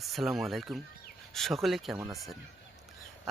আসসালামু আলাইকুম। সকলে কেমন আছেন?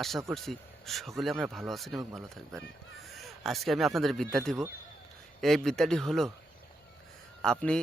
আশা করছি সকলে আমরা ভালো আছেন এবং ভালো থাকবেন। আজকে আমি আপনাদের বিদ্যা দিব। এই বিদ্যাটি হলো, আপনি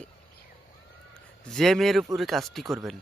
যে মেয়ের উপরে কাজটি করবেন,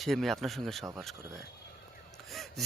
সে মেয়ে আপনার সঙ্গে সহবাস করবে।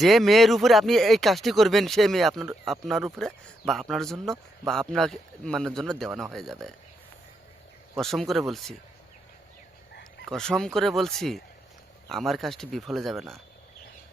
যে মেয়ের উপরে আপনি এই কাজটি করবেন, সে মেয়ে আপনার আপনার উপরে বা আপনার জন্য বা আপনার মানে জন্য দেওয়ানো হয়ে যাবে। কসম করে বলছি, কসম করে বলছি আমার কাজটি বিফলে যাবে না।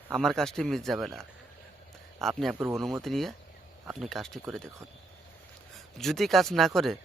আমার কাজটি মিস যাবে না। আপনি আপনার অনুমতি নিয়ে আপনি কাজটি করে দেখুন। যদি কাজ না করে,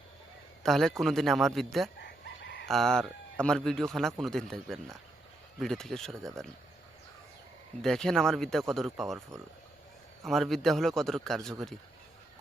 তাহলে কোনো দিন আমার বিদ্যা আর আমার ভিডিওখানা কোনো দিন দেখবেন না। ভিডিও থেকে সরে যাবেন। দেখেন আমার বিদ্যা কতটুকু পাওয়ারফুল আমার বিদ্যা হলো কতটুকু কার্যকরী।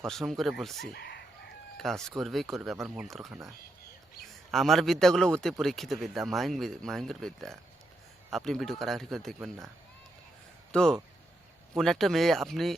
কসম করে বলছি, কাজ করবেই করবে আমার মন্ত্রখানা। আমার বিদ্যাগুলো অতি পরীক্ষিত বিদ্যা মায়ং মায়ঙ্গের বিদ্যা। আপনি ভিডিও কারাগারি করে দেখবেন না। তো, কোন একটা মেয়ে আপনি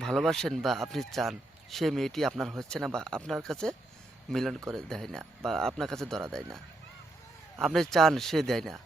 ভালোবাসেন বা আপনি চান, সে মেয়েটি আপনার হচ্ছে না বা আপনার কাছে মিলন করে দেয় না বা আপনার কাছে ধরা দেয় না। আপনি চান, সে দেয় না।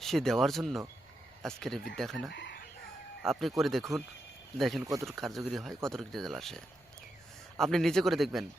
সে দেওয়ার জন্য আজকের এই বিদ্যাখানা আপনি করে দেখুন, দেখেন কতটুকু কার্যকরী হয়, কতটুকু রেজাল্ট আসে। আপনি নিজে করে দেখবেন।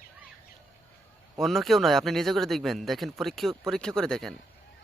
অন্য কেউ নয়, আপনি নিজে করে দেখবেন, দেখেন, পরীক্ষা পরীক্ষা করে দেখেন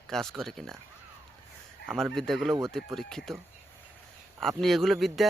কাজ করে কিনা। আমার বিদ্যাগুলো অতি পরীক্ষিত। আপনি এগুলো বিদ্যা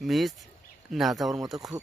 মিস না যাওয়ার মতো খুব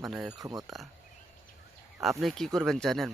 মানে ক্ষমতা। আপনি কি করবেন জানেন?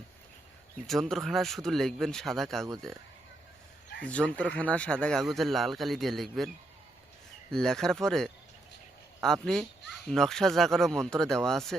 যন্ত্রখানা শুধু লিখবেন সাদা কাগজে। যন্ত্রখানা সাদা কাগজে লাল কালি দিয়ে লিখবেন। লেখার পরে আপনি নকশা জাগানো মন্ত্র দেওয়া আছে,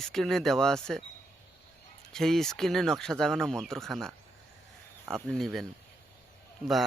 স্ক্রিনে দেওয়া আছে, সেই স্ক্রিনে নকশা জাগানো মন্ত্রখানা আপনি নেবেন বা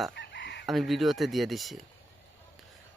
আমি ভিডিওতে দিয়ে দিছি।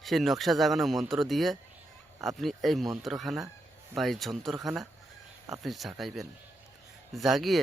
সেই নকশা জাগানো মন্ত্র দিয়ে আপনি এই মন্ত্রখানা বা এই যন্ত্রখানা আপনি জাগাইবেন। জাগিয়ে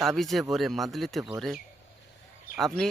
তাবিজে ভরে, মাদুলিতে ভরে আপনি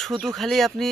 শুধু খালি আপনি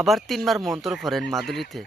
আবার তিনবার মন্ত্র পড়েন মাদুলিতে।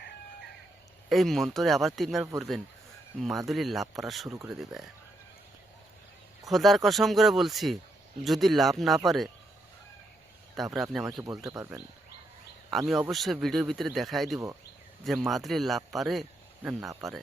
এই মন্ত্রে আবার তিনবার পড়বেন, মাদুলি লাভ করা শুরু করে দেবে। খোদার কসম করে বলছি, যদি লাভ না পারে তারপরে আপনি আমাকে বলতে পারবেন। আমি অবশ্যই ভিডিওর ভিতরে দেখাই দিব যে মাদুলি লাভ পারে না না পারে।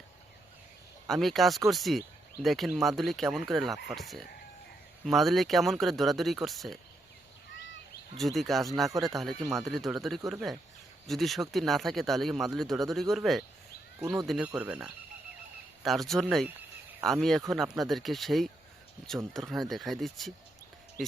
আমি কাজ করছি, দেখেন মাদুলি কেমন করে লাভ পারছে মাদুলি কেমন করে দৌড়াদৌড়ি করছে। যদি কাজ না করে তাহলে কি মাদুলি দৌড়াদৌড়ি করবে? যদি শক্তি না থাকে তাহলে কি মাদুলি দৌড়াদৌড়ি করবে? কোনো দিনে করবে না। তার জন্যই আমি এখন আপনাদেরকে সেই যন্ত্রখানায় দেখাই দিচ্ছি,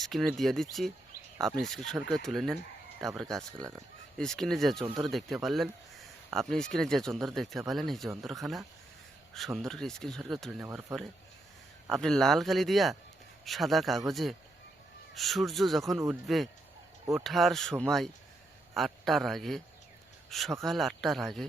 স্ক্রিনে দিয়ে দিচ্ি আপনি স্ক্রিনশট করে তুলে নেন, তারপরে কাজকে লাগান। স্ক্রিনে যে যন্ত্র দেখতে পারলেন, আপনি স্ক্রিনে যে যন্ত্র দেখতে পারলেন, এই যন্ত্রখানা সুন্দর করে স্ক্রিনশট করে তুলে নেওয়ার পরে আপনি লাল কালি দিয়া সাদা কাগজে সূর্য যখন উঠবে, ওঠার সময় আটটার আগে, সকাল আটটার আগে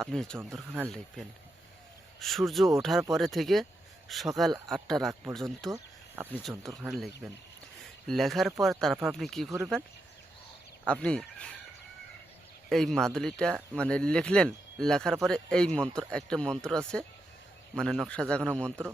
আপনি যন্ত্রখানা লিখবেন। সূর্য ওঠার পরে থেকে সকাল আটটার আগ পর্যন্ত আপনি যন্ত্রখানা লিখবেন। লেখার পর তারপর আপনি কি করবেন? আপনি এই মাদুলিটা মানে লিখলেন, লেখার পরে এই মন্ত্র, একটা মন্ত্র আছে মানে নকশা জাগানো মন্ত্র।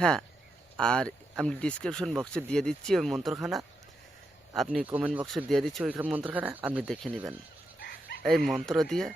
হ্যাঁ আর আমি ডিসক্রিপশন বক্সে দিয়ে দিচ্ছি ওই মন্ত্রখানা। আপনি কমেন্ট বক্সে দিয়ে দিচ্ছি ওইখানে মন্ত্রখানা, আপনি দেখে নেবেন। এই মন্ত্র দিয়ে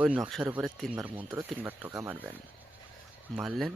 ওই নকশার উপরে তিনবার মন্ত্র, তিনবার টোকা মারবেন। মারলেন,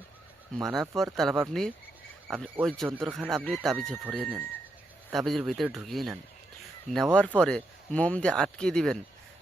মারার পর তারপর আপনি আপনি ওই যন্ত্রখানা আপনি তাবিজে ভরিয়ে নেন। তাবিজের ভিতরে ঢুকিয়ে নেন। নেওয়ার পরে মোম দিয়ে আটকিয়ে দিবেন।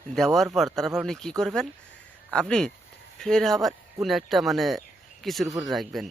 দেওয়ার পর তারপর আপনি কী করবেন? আপনি ফের আবার কোনো একটা মানে কিছুর উপর রাখবেন।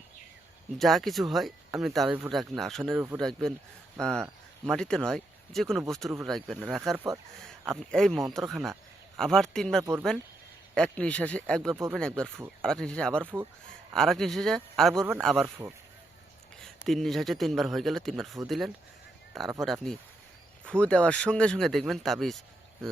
যা কিছু হয় আপনি তার উপর রাখবেন, আসনের উপর রাখবেন বা মাটিতে নয় যে কোনো বস্তুর উপর রাখবেন। রাখার পর আপনি এই মন্ত্রখানা আবার তিনবার পড়বেন। এক নিঃশ্বাসে একবার পড়বেন, একবার ফু আর এক নিঃশ্বাসে আবার ফু আর এক নিঃশ্বাসে আর পড়বেন, আবার ফু। তিন নিঃশ্বাসে তিনবার হয়ে গেলে, তিনবার ফু দিলেন। তারপর আপনি ফু দেওয়ার সঙ্গে সঙ্গে দেখবেন তাবিজ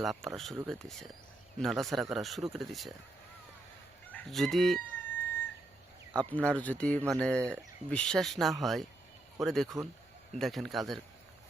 লাভ করা শুরু করে দিছে নড়াছাড়া করা শুরু করে দিছে যদি আপনার যদি মানে বিশ্বাস না হয়, করে দেখুন, দেখেন কাজের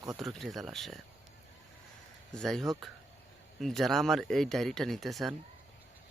কতটুকু রেজাল্ট আসে। যাই হোক, যারা আমার এই ডায়েরিটা নিতে চান,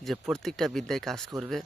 যে প্রত্যেকটা বিদ্যায় কাজ করবে,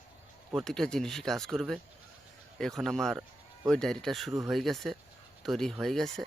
প্রত্যেকটা জিনিসই কাজ করবে, এখন আমার ওই ডায়েরিটা শুরু হয়ে গেছে, তৈরি হয়ে গেছে।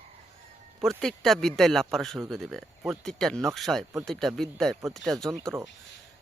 প্রত্যেকটা বিদ্যায় লাভ করা শুরু করে দেবে। প্রত্যেকটা নকশায়, প্রত্যেকটা বিদ্যায়, প্রত্যেকটা যন্ত্র,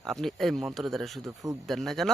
আপনি এই মন্ত্র দ্বারা শুধু ফুক দেন না কেন,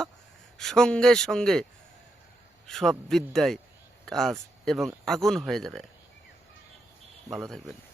সঙ্গে সঙ্গে সব বিদ্যায় কাজ এবং আগুন হয়ে যাবে। ভালো থাকবেন।